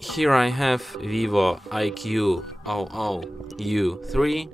Here I have Vivo IQOO U3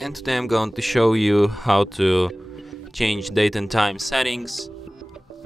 and today I'm going to show you how to change date and time settings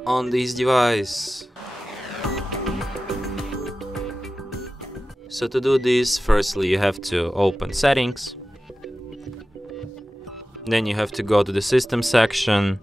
on this device. So to do this, firstly you have to open settings, then you have to go to the system section,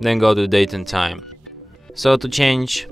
then go to date and time. So to change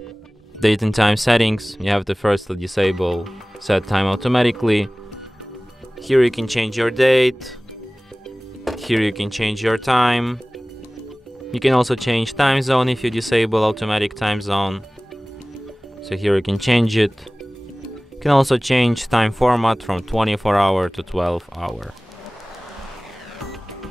date and time settings, you have to firstly disable set time automatically. Here you can change your date. Here you can change your time. You can also change time zone if you disable automatic time zone. So here you can change it. You can also change time format from 24 hour to 12 hour.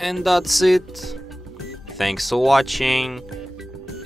And that's it. Thanks for watching.